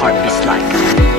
heart is like.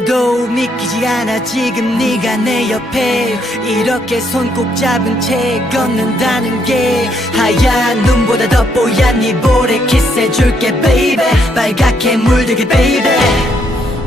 나도 믿기지 않아. 지금 네가 내 옆에 이렇게 손 꼭 잡은 채 걷는다는 게 하얀 눈보다 더 뽀얀 네 볼에 키스해줄게 baby. 빨갛게 물들게 baby.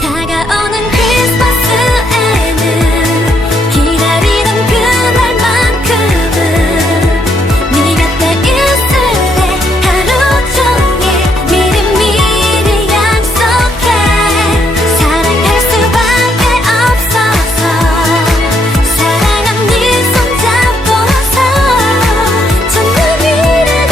다가오는 크리스마스